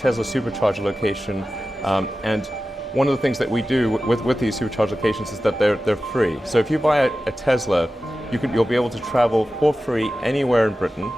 Tesla supercharger location. Um, and one of the things that we do with, with these supercharger locations is that they're, they're free. So if you buy a, a Tesla, you can, you'll be able to travel for free anywhere in Britain.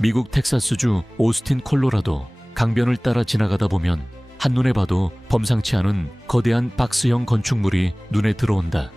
미국 텍사스주 오스틴 콜로라도 강변을 따라 지나가다 보면 한눈에 봐도 범상치 않은 거대한 박스형 건축물이 눈에 들어온다.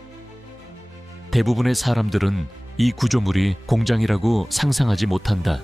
대부분의 사람들은 이 구조물이 공장이라고 상상하지 못한다.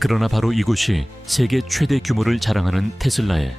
그러나 바로 이곳이 세계 최대 규모를 자랑하는 테슬라의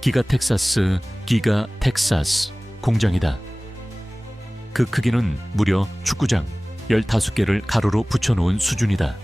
기가 텍사스, 기가 텍사스 공장이다. 그 크기는 무려 축구장 15개를 가로로 붙여놓은 수준이다.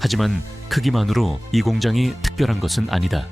하지만 크기만으로 이 공장이 특별한 것은 아니다.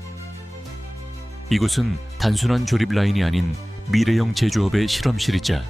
이곳은 단순한 조립 라인이 아닌 미래형 제조업의 실험실이자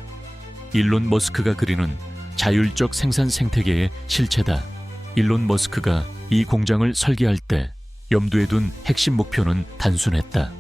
일론 머스크가 그리는 자율적 생산 생태계의 실체다. 일론 머스크가 이 공장을 설계할 때 염두에 둔 핵심 목표는 단순했다.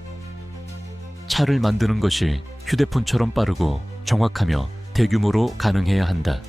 차를 만드는 것이 휴대폰처럼 빠르고 정확하며 대규모로 가능해야 한다.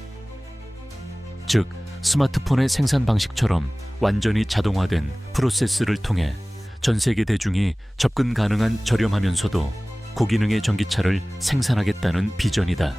즉, 스마트폰의 생산 방식처럼 완전히 자동화된 프로세스를 통해 전 세계 대중이 접근 가능한 저렴하면서도 고기능의 전기차를 생산하겠다는 비전이다.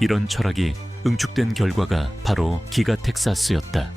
이런 철학이 응축된 결과가 바로 기가 텍사스였다.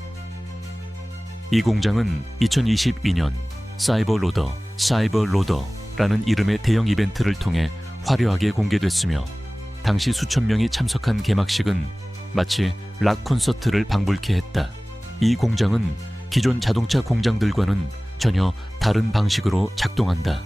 이 공장은 2022년 사이버 로더, 사이버 로더라는 이름의 대형 이벤트를 통해 화려하게 공개됐으며 당시 수천 명이 참석한 개막식은 마치 락 콘서트를 방불케 했다. 이 공장은 기존 자동차 공장들과는 전혀 다른 방식으로 작동한다.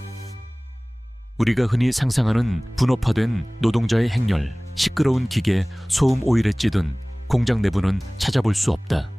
우리가 흔히 상상하는 분업화된 노동자의 행렬, 시끄러운 기계, 소음 오일에 찌든 공장 내부는 찾아볼 수 없다.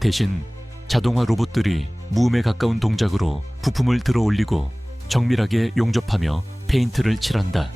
대신 자동화 로봇들이 무음에 가까운 동작으로 부품을 들어 올리고 정밀하게 용접하며 페인트를 칠한다.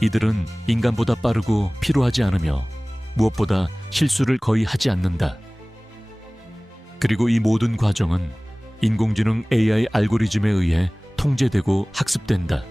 이들은 인간보다 빠르고 피로하지 않으며 무엇보다 실수를 거의 하지 않는다. 그리고 이 모든 과정은 인공지능 AI 알고리즘에 의해 통제되고 학습된다.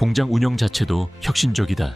공장 운영 자체도 혁신적이다.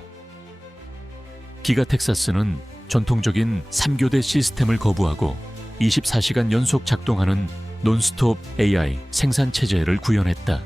기가 텍사스는 전통적인 3교대 시스템을 거부하고 24시간 연속 작동하는 논스톱 AI 생산 체제를 구현했다.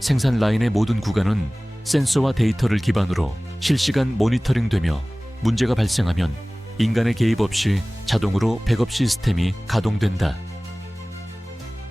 생산 라인의 모든 구간은 센서와 데이터를 기반으로 실시간 모니터링되며 문제가 발생하면 인간의 개입 없이 자동으로 백업 시스템이 가동된다.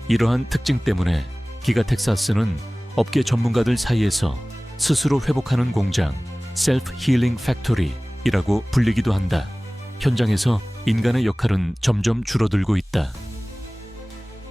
이러한 특징 때문에 기가 텍사스는 업계 전문가들 사이에서 스스로 회복하는 공장, 셀프 힐링 팩토리이라고 불리기도 한다. 현장에서 인간의 역할은 점점 줄어들고 있다.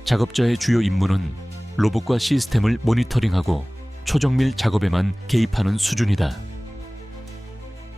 작업자의 주요 임무는 로봇과 시스템을 모니터링하고 초정밀 작업에만 개입하는 수준이다.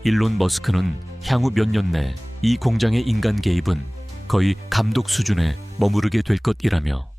일론 머스크는 향후 몇 년 내 이 공장의 인간 개입은 거의 감독 수준에 머무르게 될 것이라며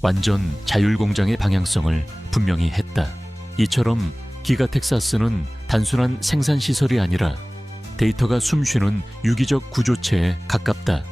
완전 자율 공장의 방향성을 분명히 했다. 이처럼 기가 텍사스는 단순한 생산 시설이 아니라 데이터가 숨쉬는 유기적 구조체에 가깝다.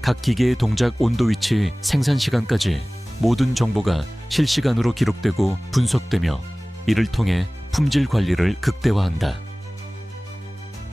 각 기계의 동작 온도 위치 생산 시간까지 모든 정보가 실시간으로 기록되고 분석되며 이를 통해 품질 관리를 극대화한다.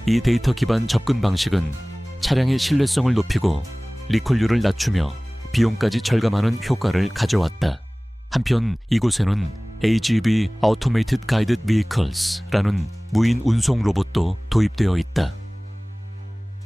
이 데이터 기반 접근 방식은 차량의 신뢰성을 높이고 리콜률을 낮추며 비용까지 절감하는 효과를 가져왔다. 한편 이곳에는 AGV Automated Guided Vehicles라는 무인 운송 로봇도 도입되어 있다.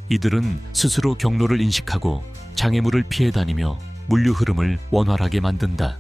이들은 스스로 경로를 인식하고 장애물을 피해 다니며 물류 흐름을 원활하게 만든다.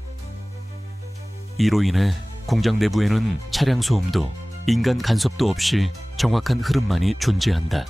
이로 인해 공장 내부에는 차량 소음도 인간 간섭도 없이 정확한 흐름만이 존재한다.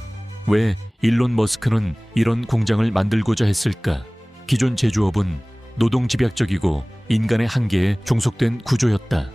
왜 일론 머스크는 이런 공장을 만들고자 했을까? 기존 제조업은 노동 집약적이고 인간의 한계에 종속된 구조였다.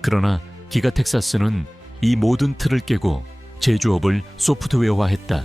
그러나 기가 텍사스는 이 모든 틀을 깨고 제조업을 소프트웨어화했다.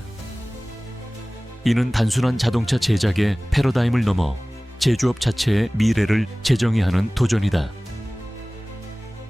이는 단순한 자동차 제작의 패러다임을 넘어 제조업 자체의 미래를 재정의하는 도전이다.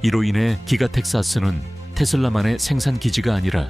이로 인해 기가 텍사스는 테슬라만의 생산 기지가 아니라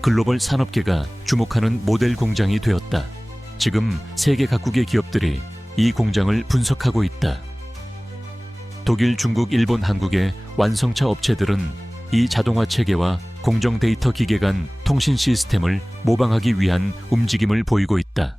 글로벌 산업계가 주목하는 모델 공장이 되었다. 지금 세계 각국의 기업들이 이 공장을 분석하고 있다. 독일, 중국, 일본, 한국의 완성차 업체들은 이 자동화 체계와 공정 데이터 기계 간 통신 시스템을 모방하기 위한 움직임을 보이고 있다.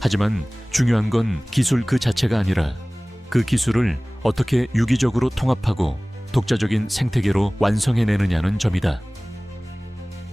하지만 중요한 건 기술 그 자체가 아니라 그 기술을 어떻게 유기적으로 통합하고 독자적인 생태계로 완성해내느냐는 점이다.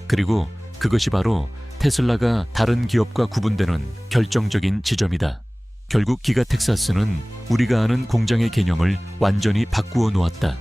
그리고 그것이 바로 테슬라가 다른 기업과 구분되는 결정적인 지점이다. 결국 기가 텍사스는 우리가 아는 공장의 개념을 완전히 바꾸어 놓았다.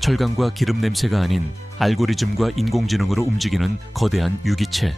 철강과 기름 냄새가 아닌 알고리즘과 인공지능으로 움직이는 거대한 유기체.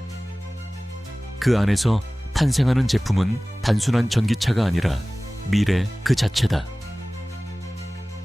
그 안에서 탄생하는 제품은 단순한 전기차가 아니라 미래 그 자체다.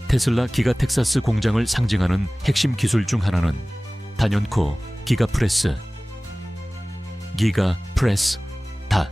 테슬라 기가 텍사스 공장을 상징하는 핵심 기술 중 하나는 단연코 기가 프레스. 기가 프레스 다.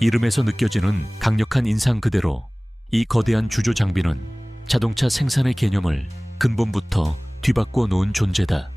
이름에서 느껴지는 강력한 인상 그대로 이 거대한 주조 장비는 자동차 생산의 개념을 근본부터 뒤바꿔 놓은 존재다.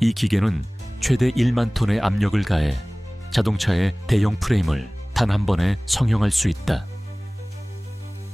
이 기계는 최대 1만 톤의 압력을 가해 자동차의 대형 프레임을 단 한 번에 성형할 수 있다.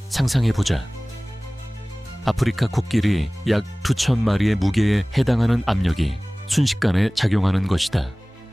상상해 보자. 아프리카 코끼리 약 2천 마리의 무게에 해당하는 압력이 순식간에 작용하는 것이다.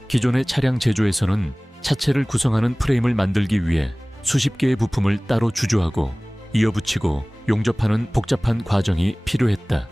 기존의 차량 제조에서는 차체를 구성하는 프레임을 만들기 위해 수십 개의 부품을 따로 주조하고 이어붙이고 용접하는 복잡한 과정이 필요했다.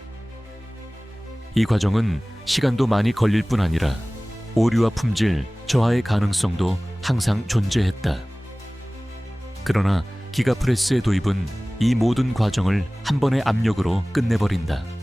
이 과정은 시간도 많이 걸릴 뿐 아니라 오류와 품질, 저하의 가능성도 항상 존재했다. 그러나 기가프레스의 도입은 이 모든 과정을 한 번의 압력으로 끝내버린다.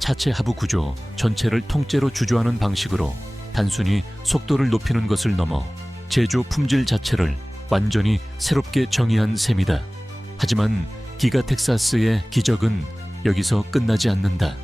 차체 하부 구조 전체를 통째로 주조하는 방식으로 단순히 속도를 높이는 것을 넘어 제조 품질 자체를 완전히 새롭게 정의한 셈이다. 하지만 기가 텍사스의 기적은 여기서 끝나지 않는다.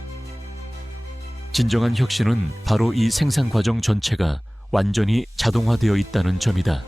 진정한 혁신은 바로 이 생산 과정 전체가 완전히 자동화되어 있다는 점이다.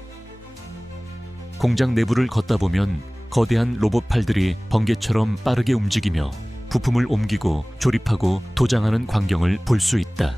공장 내부를 걷다 보면 거대한 로봇 팔들이 번개처럼 빠르게 움직이며 부품을 옮기고 조립하고 도장하는 광경을 볼 수 있다.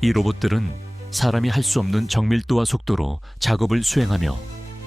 이 로봇들은 사람이 할 수 없는 정밀도와 속도로 작업을 수행하며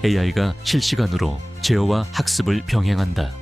AI가 실시간으로 제어와 학습을 병행한다.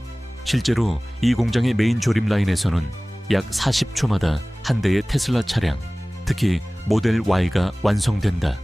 실제로 이 공장의 메인 조립 라인에서는 약 40초마다 한 대의 테슬라 차량, 특히 모델 Y가 완성된다.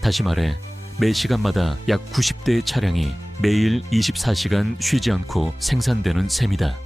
다시 말해 매 시간마다 약 90대의 차량이 매일 24시간 쉬지 않고 생산되는 셈이다.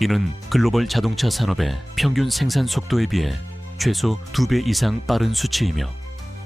이는 글로벌 자동차 산업의 평균 생산 속도에 비해 최소 2배 이상 빠른 수치이며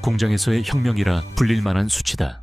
공장에서의 혁명이라 불릴 만한 수치다.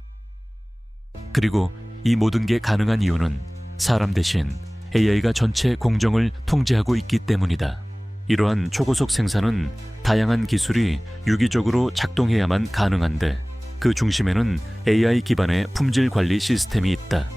그리고 이 모든 게 가능한 이유는 사람 대신 AI가 전체 공정을 통제하고 있기 때문이다. 이러한 초고속 생산은 다양한 기술이 유기적으로 작동해야만 가능한데 그 중심에는 AI 기반의 품질 관리 시스템이 있다.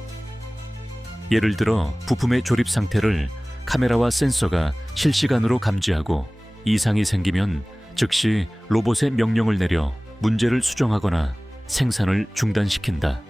예를 들어 부품의 조립 상태를 카메라와 센서가 실시간으로 감지하고 이상이 생기면 즉시 로봇에 명령을 내려 문제를 수정하거나 생산을 중단시킨다.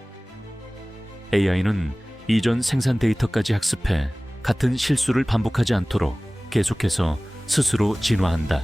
AI는 이전 생산 데이터까지 학습해 같은 실수를 반복하지 않도록 계속해서 스스로 진화한다.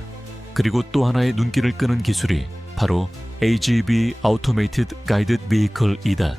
그리고 또 하나의 눈길을 끄는 기술이 바로 AGV Automated Guided Vehicle이다.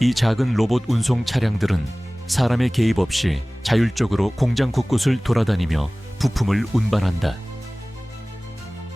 이 작은 로봇 운송 차량들은 사람의 개입 없이 자율적으로 공장 곳곳을 돌아다니며 부품을 운반한다.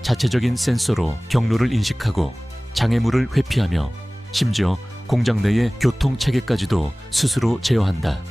자체적인 센서로 경로를 인식하고 장애물을 회피하며 심지어 공장 내의 교통 체계까지도 스스로 제어한다.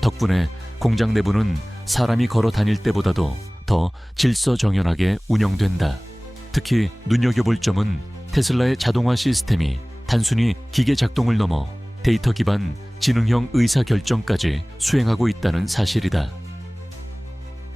덕분에 공장 내부는 사람이 걸어 다닐 때보다도 더 질서정연하게 운영된다. 특히 눈여겨볼 점은 테슬라의 자동화 시스템이 단순히 기계 작동을 넘어 데이터 기반 지능형 의사 결정까지 수행하고 있다는 사실이다.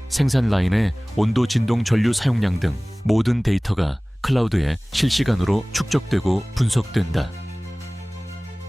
생산 라인의 온도, 진동, 전류 사용량 등 모든 데이터가 클라우드에 실시간으로 축적되고 분석된다.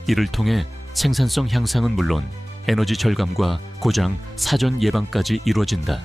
이를 통해 생산성 향상은 물론 에너지 절감과 고장, 사전 예방까지 이루어진다.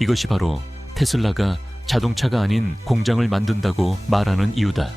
이것이 바로 테슬라가 자동차가 아닌 공장을 만든다고 말하는 이유다.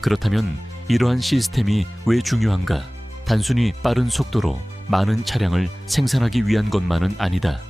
그렇다면 이러한 시스템이 왜 중요한가? 단순히 빠른 속도로 많은 차량을 생산하기 위한 것만은 아니다.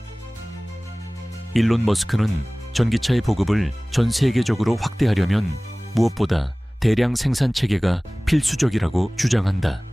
일론 머스크는 전기차의 보급을 전 세계적으로 확대하려면 무엇보다 대량 생산 체계가 필수적이라고 주장한다.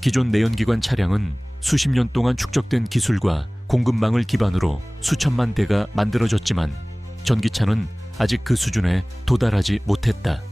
기존 내연기관 차량은 수십 년 동안 축적된 기술과 공급망을 기반으로 수천만 대가 만들어졌지만 전기차는 아직 그 수준에 도달하지 못했다.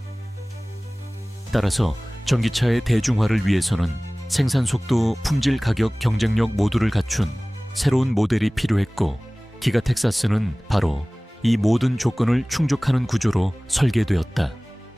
따라서 전기차의 대중화를 위해서는 생산 속도, 품질, 가격, 경쟁력 모두를 갖춘 새로운 모델이 필요했고 기가 텍사스는 바로 이 모든 조건을 충족하는 구조로 설계되었다.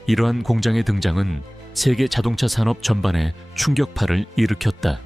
이러한 공장의 등장은 세계 자동차 산업 전반에 충격파를 일으켰다.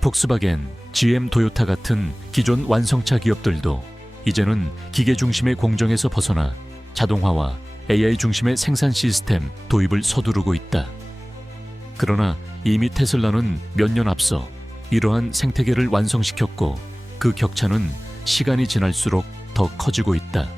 폭스바겐, GM, 도요타 같은 기존 완성차 기업들도 이제는 기계 중심의 공정에서 벗어나 자동화와 AI 중심의 생산 시스템 도입을 서두르고 있다. 그러나 이미 테슬라는 몇 년 앞서 이러한 생태계를 완성시켰고 그 격차는 시간이 지날수록 더 커지고 있다.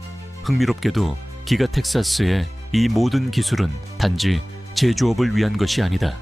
흥미롭게도 기가 텍사스의 이 모든 기술은 단지 제조업을 위한 것이 아니다.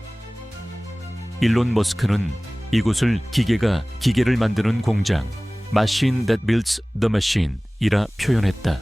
일론 머스크는 이곳을 기계가 기계를 만드는 공장, Machine that builds the machine 이라 표현했다.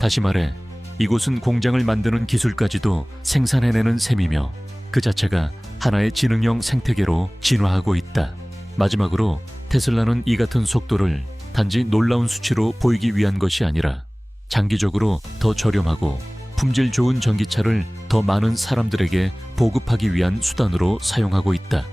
다시 말해 이곳은 공장을 만드는 기술까지도 생산해내는 셈이며 그 자체가 하나의 지능형 생태계로 진화하고 있다. 마지막으로 테슬라는 이 같은 속도를 단지 놀라운 수치로 보이기 위한 것이 아니라 장기적으로 더 저렴하고 품질 좋은 전기차를 더 많은 사람들에게 보급하기 위한 수단으로 사용하고 있다.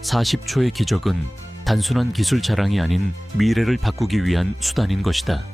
40초의 기적은 단순한 기술 자랑이 아닌 미래를 바꾸기 위한 수단인 것이다.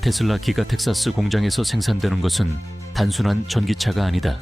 테슬라 기가 텍사스 공장에서 생산되는 것은 단순한 전기차가 아니다.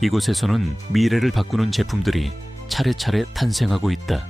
이곳에서는 미래를 바꾸는 제품들이 차례차례 탄생하고 있다.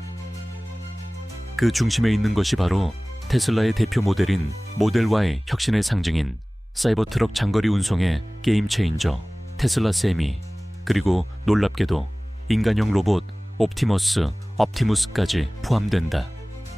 그 중심에 있는 것이 바로 테슬라의 대표 모델인 모델 Y 혁신의 상징인 사이버 트럭 장거리 운송의 게임 체인저 테슬라 세미 그리고 놀랍게도 인간형 로봇 옵티머스 옵티무스까지 포함된다.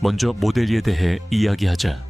먼저 모델 E에 대해 이야기하자.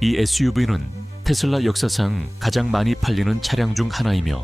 이 SUV는 테슬라 역사상 가장 많이 팔리는 차량 중 하나이며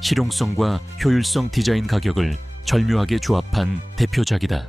실용성과 효율성 디자인 가격을 절묘하게 조합한 대표작이다.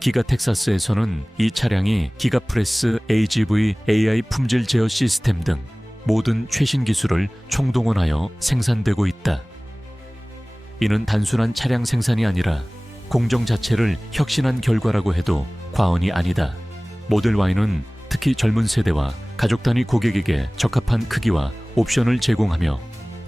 기가 텍사스에서는 이 차량이 기가프레스 AGV AI 품질 제어 시스템 등 모든 최신 기술을 총동원하여 생산되고 있다. 이는 단순한 차량 생산이 아니라 공정 자체를 혁신한 결과라고 해도 과언이 아니다. 모델 Y는 특히 젊은 세대와 가족 단위 고객에게 적합한 크기와 옵션을 제공하며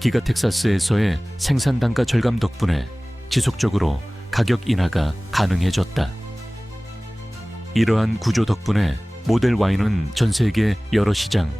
기가 텍사스에서의 생산 단가 절감 덕분에 지속적으로 가격 인하가 가능해졌다. 이러한 구조 덕분에 모델 Y는 전 세계 여러 시장,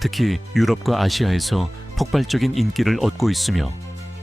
특히 유럽과 아시아에서 폭발적인 인기를 얻고 있으며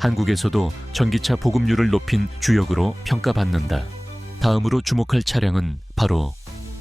한국에서도 전기차 보급률을 높인 주역으로 평가받는다. 다음으로 주목할 차량은 바로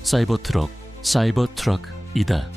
사이버 트럭, 사이버 트럭이다.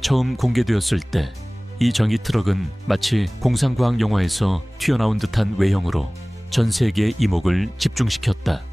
처음 공개되었을 때 이 전기 트럭은 마치 공상과학 영화에서 튀어나온 듯한 외형으로 전 세계의 이목을 집중시켰다.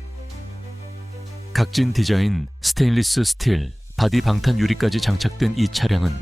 각진 디자인, 스테인리스 스틸, 바디 방탄 유리까지 장착된 이 차량은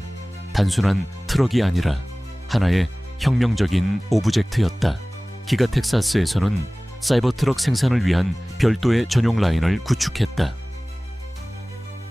단순한 트럭이 아니라 하나의 혁명적인 오브젝트였다. 기가 텍사스에서는 사이버 트럭 생산을 위한 별도의 전용 라인을 구축했다.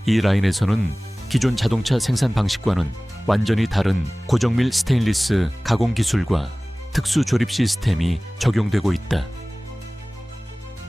이 라인에서는 기존 자동차 생산 방식과는 완전히 다른 고정밀 스테인리스 가공 기술과 특수 조립 시스템이 적용되고 있다.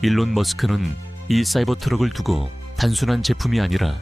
일론 머스크는 이 사이버 트럭을 두고 단순한 제품이 아니라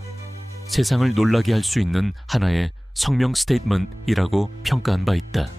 세상을 놀라게 할 수 있는 하나의 성명 스테이트먼트이라고 평가한 바 있다.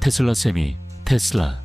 테슬라 세미, 테슬라.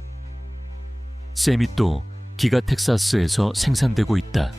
세미 또 기가 텍사스에서 생산되고 있다.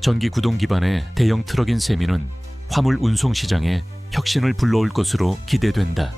전기 구동 기반의 대형 트럭인 세미는 화물 운송 시장에 혁신을 불러올 것으로 기대된다.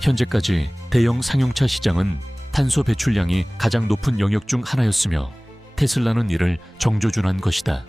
현재까지 대형 상용차 시장은 탄소 배출량이 가장 높은 영역 중 하나였으며 테슬라는 이를 정조준한 것이다.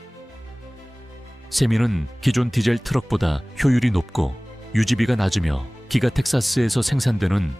세미는 기존 디젤 트럭보다 효율이 높고 유지비가 낮으며 기가 텍사스에서 생산되는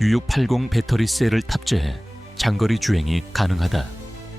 U680 배터리 셀을 탑재해 장거리 주행이 가능하다.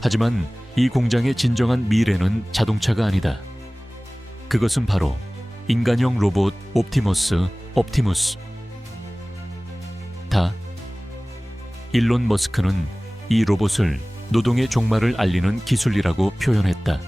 하지만 이 공장의 진정한 미래는 자동차가 아니다. 그것은 바로 인간형 로봇 옵티머스 옵티무스. 다 일론 머스크는 이 로봇을 노동의 종말을 알리는 기술이라고 표현했다.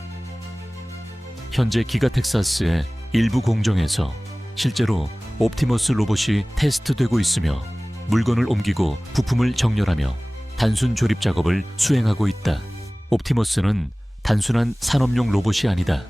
현재 기가 텍사스의 일부 공정에서 실제로 옵티머스 로봇이 테스트되고 있으며 물건을 옮기고 부품을 정렬하며 단순 조립 작업을 수행하고 있다. 옵티머스는 단순한 산업용 로봇이 아니다.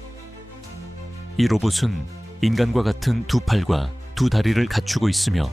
이 로봇은 인간과 같은 두 팔과 두 다리를 갖추고 있으며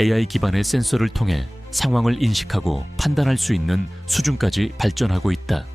AI 기반의 센서를 통해 상황을 인식하고 판단할 수 있는 수준까지 발전하고 있다.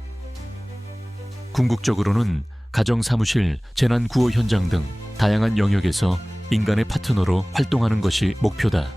궁극적으로는 가정 사무실, 재난 구호 현장 등 다양한 영역에서 인간의 파트너로 활동하는 것이 목표다.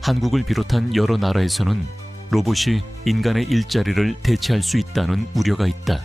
한국을 비롯한 여러 나라에서는 로봇이 인간의 일자리를 대체할 수 있다는 우려가 있다.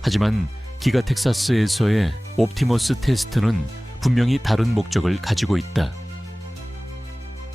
하지만 기가 텍사스에서의 옵티머스 테스트는 분명히 다른 목적을 가지고 있다.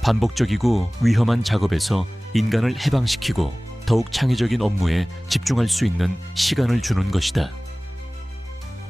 반복적이고 위험한 작업에서 인간을 해방시키고 더욱 창의적인 업무에 집중할 수 있는 시간을 주는 것이다.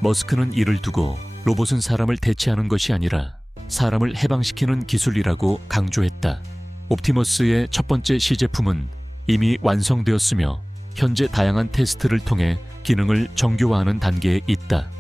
머스크는 이를 두고 로봇은 사람을 대체하는 것이 아니라 사람을 해방시키는 기술이라고 강조했다. 옵티머스의 첫 번째 시제품은 이미 완성되었으며 현재 다양한 테스트를 통해 기능을 정교화하는 단계에 있다.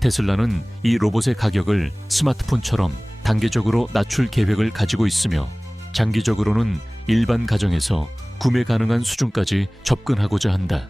테슬라는 이 로봇의 가격을 스마트폰처럼 단계적으로 낮출 계획을 가지고 있으며 장기적으로는 일반 가정에서 구매 가능한 수준까지 접근하고자 한다.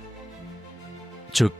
즉,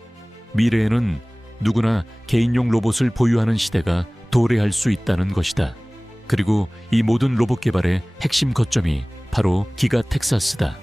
미래에는 누구나 개인용 로봇을 보유하는 시대가 도래할 수 있다는 것이다. 그리고 이 모든 로봇 개발의 핵심 거점이 바로 기가 텍사스다.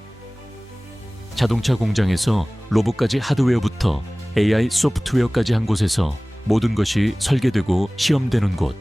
자동차 공장에서 로봇까지 하드웨어부터 AI 소프트웨어까지 한 곳에서 모든 것이 설계되고 시험되는 곳.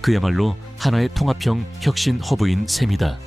그야말로 하나의 통합형 혁신 허브인 셈이다.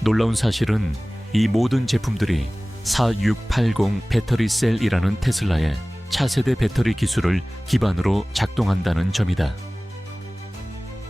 놀라운 사실은 이 모든 제품들이 4680 배터리 셀이라는 테슬라의 차세대 배터리 기술을 기반으로 작동한다는 점이다.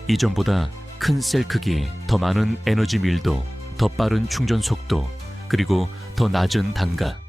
이전보다 큰 셀 크기, 더 많은 에너지 밀도, 더 빠른 충전 속도, 그리고 더 낮은 단가.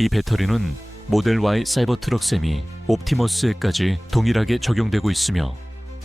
이 배터리는 모델 Y 사이버 트럭 셈이 옵티머스에까지 동일하게 적용되고 있으며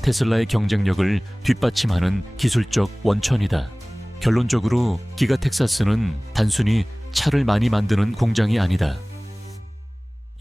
테슬라의 경쟁력을 뒷받침하는 기술적 원천이다. 결론적으로 기가 텍사스는 단순히 차를 많이 만드는 공장이 아니다.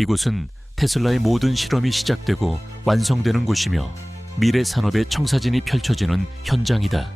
이곳은 테슬라의 모든 실험이 시작되고 완성되는 곳이며 미래 산업의 청사진이 펼쳐지는 현장이다.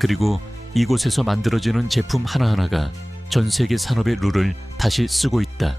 그리고 이곳에서 만들어지는 제품 하나하나가 전 세계 산업의 룰을 다시 쓰고 있다.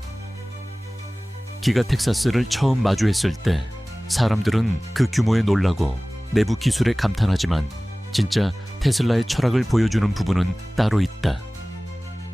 기가 텍사스를 처음 마주했을 때 사람들은 그 규모에 놀라고 내부 기술에 감탄하지만 진짜 테슬라의 철학을 보여주는 부분은 따로 있다.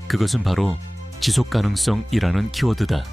그것은 바로 지속 가능성이라는 키워드다.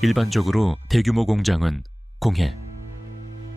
일반적으로 대규모 공장은 공해,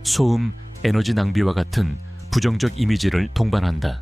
소음, 에너지 낭비와 같은 부정적 이미지를 동반한다.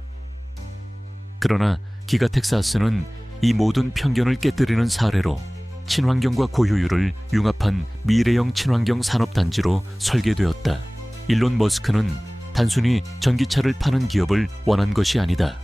그러나 기가 텍사스는 이 모든 편견을 깨뜨리는 사례로 친환경과 고효율을 융합한 미래형 친환경 산업단지로 설계되었다. 일론 머스크는 단순히 전기차를 파는 기업을 원한 것이 아니다.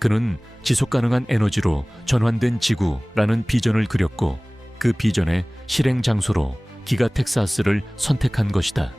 그는 지속 가능한 에너지로 전환된 지구라는 비전을 그렸고 그 비전의 실행 장소로 기가 텍사스를 선택한 것이다.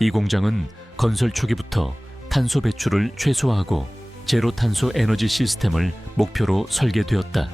이 공장은 건설 초기부터 탄소 배출을 최소화하고 제로 탄소 에너지 시스템을 목표로 설계되었다.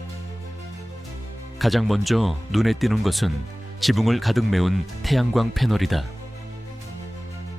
가장 먼저 눈에 띄는 것은 지붕을 가득 메운 태양광 패널이다.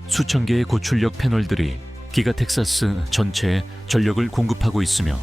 수천 개의 고출력 패널들이 기가 텍사스 전체에 전력을 공급하고 있으며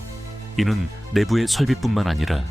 이는 내부의 설비뿐만 아니라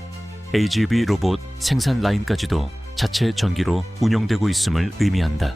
AGV 로봇 생산 라인까지도 자체 전기로 운영되고 있음을 의미한다.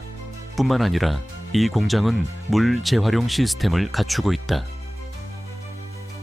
뿐만 아니라 이 공장은 물 재활용 시스템을 갖추고 있다.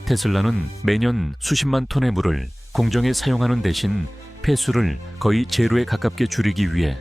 테슬라는 매년 수십만 톤의 물을 공정에 사용하는 대신 폐수를 거의 제로에 가깝게 줄이기 위해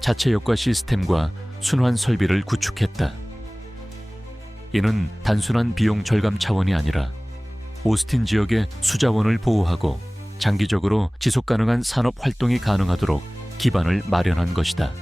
자체 역과 시스템과 순환 설비를 구축했다. 이는 단순한 비용 절감 차원이 아니라 오스틴 지역의 수자원을 보호하고 장기적으로 지속 가능한 산업 활동이 가능하도록 기반을 마련한 것이다.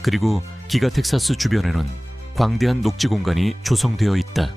그리고 기가 텍사스 주변에는 광대한 녹지 공간이 조성되어 있다.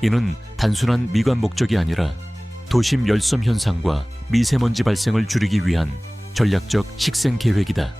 이는 단순한 미관 목적이 아니라 도심 열섬 현상과 미세먼지 발생을 줄이기 위한 전략적 식생 계획이다.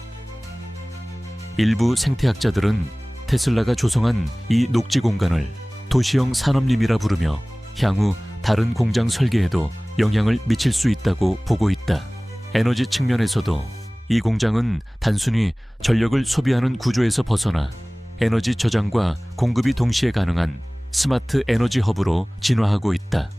일부 생태학자들은 테슬라가 조성한 이 녹지 공간을 도시형 산업림이라 부르며 향후 다른 공장 설계에도 영향을 미칠 수 있다고 보고 있다. 에너지 측면에서도 이 공장은 단순히 전력을 소비하는 구조에서 벗어나 에너지 저장과 공급이 동시에 가능한 스마트 에너지 허브로 진화하고 있다.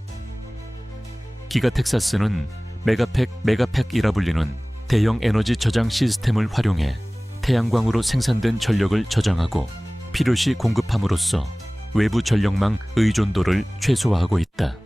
기가 텍사스는 메가팩 메가팩이라 불리는 대형 에너지 저장 시스템을 활용해 태양광으로 생산된 전력을 저장하고 필요시 공급함으로써 외부 전력망 의존도를 최소화하고 있다.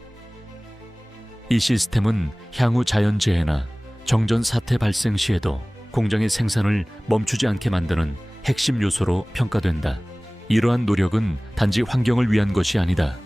이 시스템은 향후 자연재해나 정전 사태 발생 시에도 공장의 생산을 멈추지 않게 만드는 핵심 요소로 평가된다. 이러한 노력은 단지 환경을 위한 것이 아니다.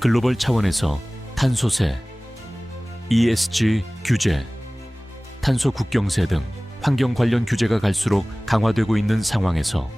글로벌 차원에서 탄소세, ESG 규제, 탄소 국경세 등 환경 관련 규제가 갈수록 강화되고 있는 상황에서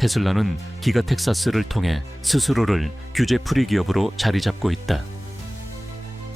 테슬라는 기가 텍사스를 통해 스스로를 규제 프리 기업으로 자리 잡고 있다.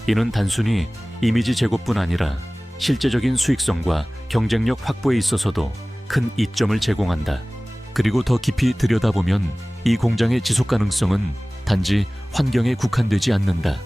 이는 단순히 이미지 제고뿐 아니라 실제적인 수익성과 경쟁력 확보에 있어서도 큰 이점을 제공한다. 그리고 더 깊이 들여다보면 이 공장의 지속 가능성은 단지 환경에 국한되지 않는다.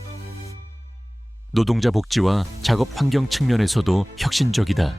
노동자 복지와 작업 환경 측면에서도 혁신적이다.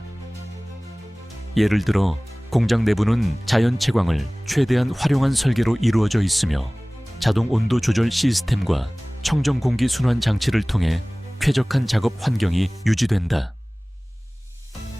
예를 들어 공장 내부는 자연 채광을 최대한 활용한 설계로 이루어져 있으며 자동 온도 조절 시스템과 청정 공기 순환 장치를 통해 쾌적한 작업 환경이 유지된다.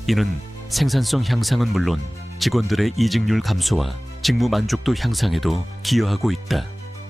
이는 생산성 향상은 물론 직원들의 이직률 감소와 직무 만족도 향상에도 기여하고 있다.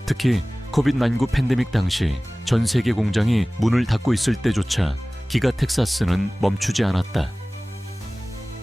특히 코비드-19 팬데믹 당시 전 세계 공장이 문을 닫고 있을 때조차 기가 텍사스는 멈추지 않았다.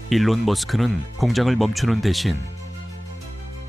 일론 머스크는 공장을 멈추는 대신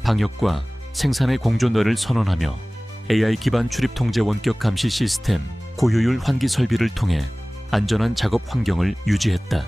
방역과 생산의 공존화를 선언하며 AI 기반 출입 통제 원격 감시 시스템, 고효율 환기 설비를 통해 안전한 작업 환경을 유지했다.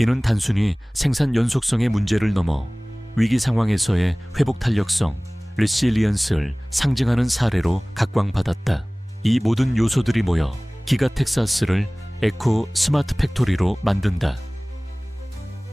이는 단순히 생산 연속성의 문제를 넘어 위기 상황에서의 회복 탄력성, 레실리언스를 상징하는 사례로 각광받았다. 이 모든 요소들이 모여 기가 텍사스를 에코 스마트 팩토리로 만든다.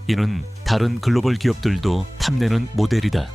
이는 다른 글로벌 기업들도 탐내는 모델이다.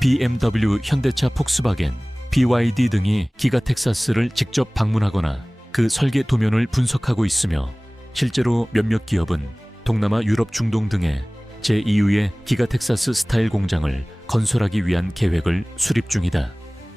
BMW, 현대차, 폭스바겐, BYD 등이 기가 텍사스를 직접 방문하거나 그 설계 도면을 분석하고 있으며 실제로 몇몇 기업은 동남아, 유럽, 중동 등의 제2유의 기가 텍사스 스타일 공장을 건설하기 위한 계획을 수립 중이다.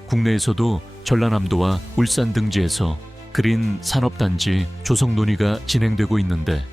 국내에서도 전라남도와 울산 등지에서 그린 산업단지 조성 논의가 진행되고 있는데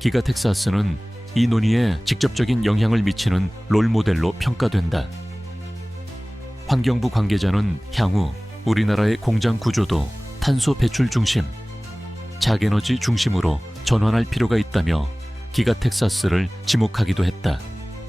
기가 텍사스는 이 논의에 직접적인 영향을 미치는 롤 모델로 평가된다. 환경부 관계자는 향후 우리나라의 공장 구조도 탄소 배출 중심, 자개너지 중심으로 전환할 필요가 있다며 기가 텍사스를 지목하기도 했다.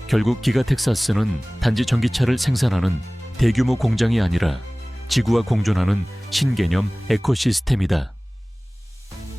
결국 기가 텍사스는 단지 전기차를 생산하는 대규모 공장이 아니라 지구와 공존하는 신개념 에코시스템이다.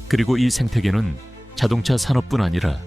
그리고 이 생태계는 자동차 산업뿐 아니라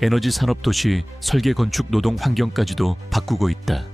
에너지 산업 도시 설계 건축 노동 환경까지도 바꾸고 있다.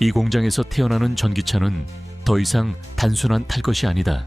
이 공장에서 태어나는 전기차는 더 이상 단순한 탈 것이 아니다.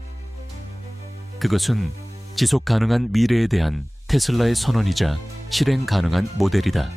그것은 지속 가능한 미래에 대한 테슬라의 선언이자 실행 가능한 모델이다.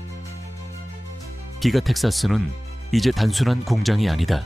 기가 텍사스는 이제 단순한 공장이 아니다.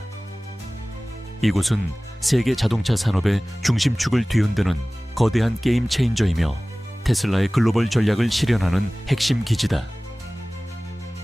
이곳은 세계 자동차 산업의 중심축을 뒤흔드는 거대한 게임 체인저이며 테슬라의 글로벌 전략을 실현하는 핵심 기지다.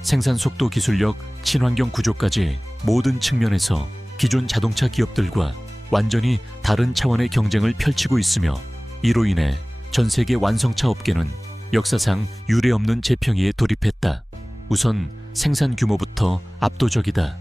생산 속도 기술력, 친환경 구조까지 모든 측면에서 기존 자동차 기업들과 완전히 다른 차원의 경쟁을 펼치고 있으며 이로 인해 전 세계 완성차 업계는 역사상 유례없는 재평이에 돌입했다. 우선 생산 규모부터 압도적이다.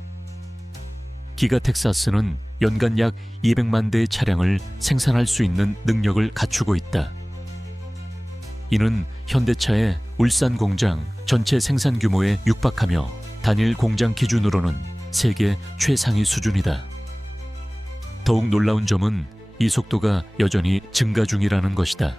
기가 텍사스는 연간 약 200만 대의 차량을 생산할 수 있는 능력을 갖추고 있다. 이는 현대차의 울산 공장 전체 생산 규모에 육박하며 단일 공장 기준으로는 세계 최상위 수준이다. 더욱 놀라운 점은 이 속도가 여전히 증가 중이라는 것이다.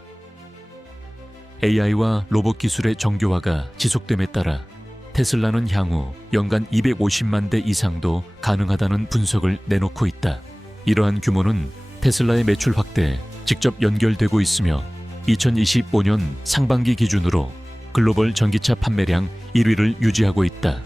AI와 로봇 기술의 정교화가 지속됨에 따라 테슬라는 향후 연간 250만 대 이상도 가능하다는 분석을 내놓고 있다. 이러한 규모는 테슬라의 매출 확대에 직접 연결되고 있으며 2025년 상반기 기준으로 글로벌 전기차 판매량 1위를 유지하고 있다.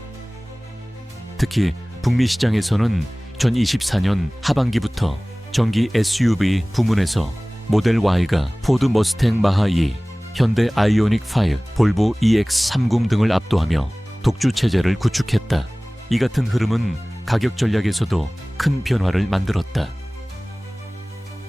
특히 북미 시장에서는 2024년 하반기부터 전기 SUV 부문에서 모델 Y가 포드 머스탱 마하 2, 현대 아이오닉 5, 볼보 EX30 등을 압도하며 독주 체제를 구축했다. 이 같은 흐름은 가격 전략에서도 큰 변화를 만들었다.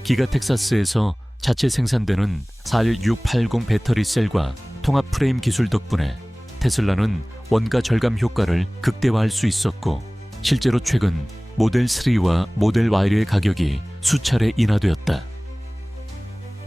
기가 텍사스에서 자체 생산되는 41680 배터리 셀과 통합 프레임 기술 덕분에 테슬라는 원가 절감 효과를 극대화할 수 있었고 실제로 최근 모델 3와 모델 Y의 가격이 수차례 인하되었다.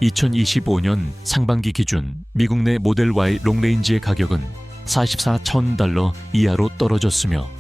2025년 상반기 기준 미국 내 모델 Y 롱레인지의 가격은 44,000달러 이하로 떨어졌으며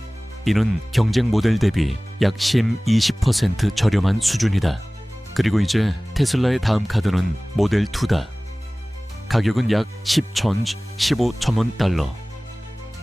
이는 경쟁 모델 대비 약 10, 20% 저렴한 수준이다. 그리고 이제 테슬라의 다음 카드는 모델 2다. 가격은 약 10천, 15천원 달러.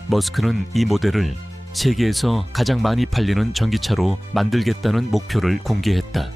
머스크는 이 모델을 세계에서 가장 많이 팔리는 전기차로 만들겠다는 목표를 공개했다.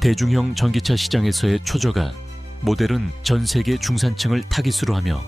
대중형 전기차 시장에서의 초저가 모델은 전 세계 중산층을 타깃으로 하며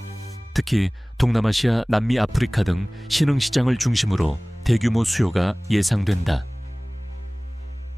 특히 동남아시아, 남미 아프리카 등 신흥 시장을 중심으로 대규모 수요가 예상된다.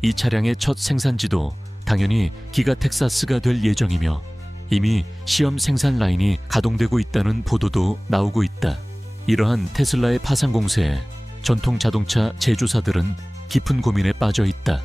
이 차량의 첫 생산지도 당연히 기가 텍사스가 될 예정이며 이미 시험 생산 라인이 가동되고 있다는 보도도 나오고 있다. 이러한 테슬라의 파상 공세에 전통 자동차 제조사들은 깊은 고민에 빠져 있다.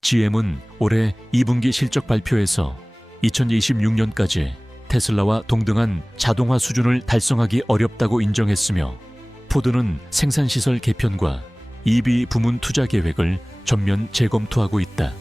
GM은 올해 2분기 실적 발표에서 2026년까지 테슬라와 동등한 자동화 수준을 달성하기 어렵다고 인정했으며 포드는 생산시설 개편과 EV 부문 투자 계획을 전면 재검토하고 있다.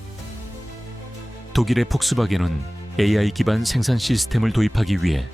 독일의 폭스바겐은 AI 기반 생산 시스템을 도입하기 위해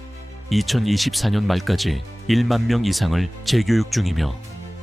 2024년 말까지 1만 명 이상을 재교육 중이며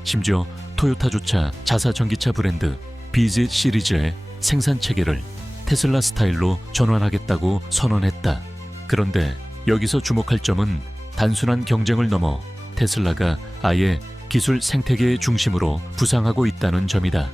심지어 토요타조차 자사 전기차 브랜드 비즈 시리즈의 생산 체계를 테슬라 스타일로 전환하겠다고 선언했다. 그런데 여기서 주목할 점은 단순한 경쟁을 넘어 테슬라가 아예 기술 생태계의 중심으로 부상하고 있다는 점이다.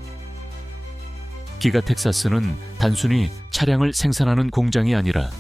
기가 텍사스는 단순히 차량을 생산하는 공장이 아니라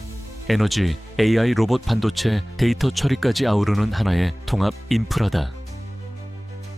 에너지, AI 로봇 반도체, 데이터 처리까지 아우르는 하나의 통합 인프라다.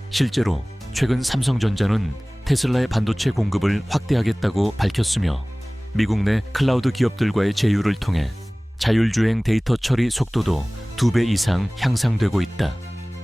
실제로 최근 삼성전자는 테슬라의 반도체 공급을 확대하겠다고 밝혔으며 미국 내 클라우드 기업들과의 제휴를 통해 자율주행 데이터 처리 속도도 두 배 이상 향상되고 있다.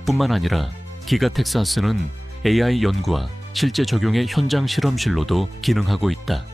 뿐만 아니라 기가 텍사스는 AI 연구와 실제 적용의 현장 실험실로도 기능하고 있다.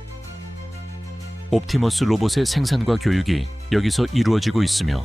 옵티머스 로봇의 생산과 교육이 여기서 이루어지고 있으며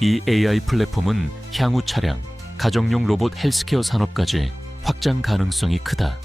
이 AI 플랫폼은 향후 차량, 가정용 로봇 헬스케어 산업까지 확장 가능성이 크다.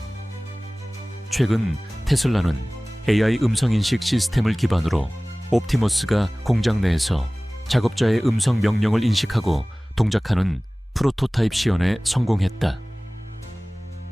최근 테슬라는 AI 음성 인식 시스템을 기반으로 옵티머스가 공장 내에서 작업자의 음성 명령을 인식하고 동작하는 프로토타입 시연에 성공했다.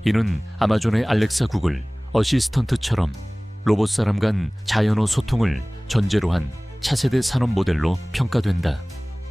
이는 아마존의 알렉사 구글, 어시스턴트처럼 로봇 사람 간 자연어 소통을 전제로 한 차세대 산업 모델로 평가된다.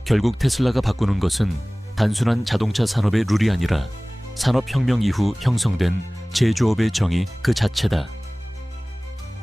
결국 테슬라가 바꾸는 것은 단순한 자동차 산업의 룰이 아니라 산업혁명 이후 형성된 제조업의 정의 그 자체다.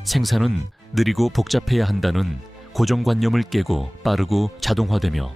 생산은 느리고 복잡해야 한다는 고정관념을 깨고 빠르고 자동화되며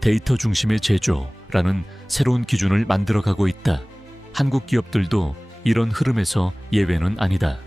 데이터 중심의 제조라는 새로운 기준을 만들어가고 있다. 한국 기업들도 이런 흐름에서 예외는 아니다.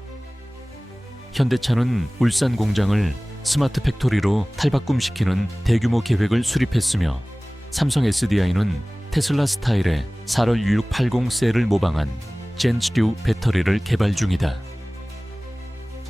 현대차는 울산 공장을 스마트 팩토리로 탈바꿈시키는 대규모 계획을 수립했으며 삼성 SDI는 테슬라 스타일의 4월 6680 셀을 모방한 젠스류 배터리를 개발 중이다.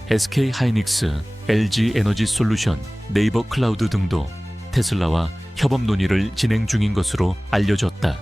SK 하이닉스, LG 에너지 솔루션, 네이버 클라우드 등도 테슬라와 협업 논의를 진행 중인 것으로 알려졌다.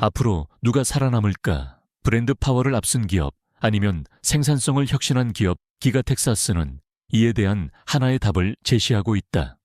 앞으로 누가 살아남을까? 브랜드 파워를 앞선 기업 아니면 생산성을 혁신한 기업 기가 텍사스는 이에 대한 하나의 답을 제시하고 있다.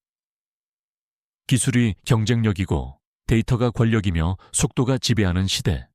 기술이 경쟁력이고 데이터가 권력이며 속도가 지배하는 시대.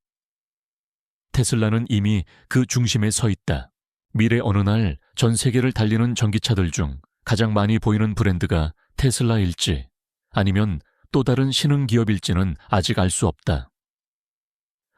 테슬라는 이미 그 중심에 서 있다. 미래 어느 날 전 세계를 달리는 전기차들 중 가장 많이 보이는 브랜드가 테슬라일지 아니면 또 다른 신흥 기업일지는 아직 알 수 없다.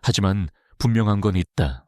하지만 분명한 건 있다.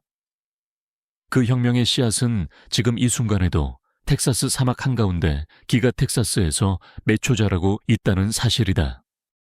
그 혁명의 씨앗은 지금 이 순간에도 텍사스 사막 한가운데 기가 텍사스에서 매초 자라고 있다는 사실이다.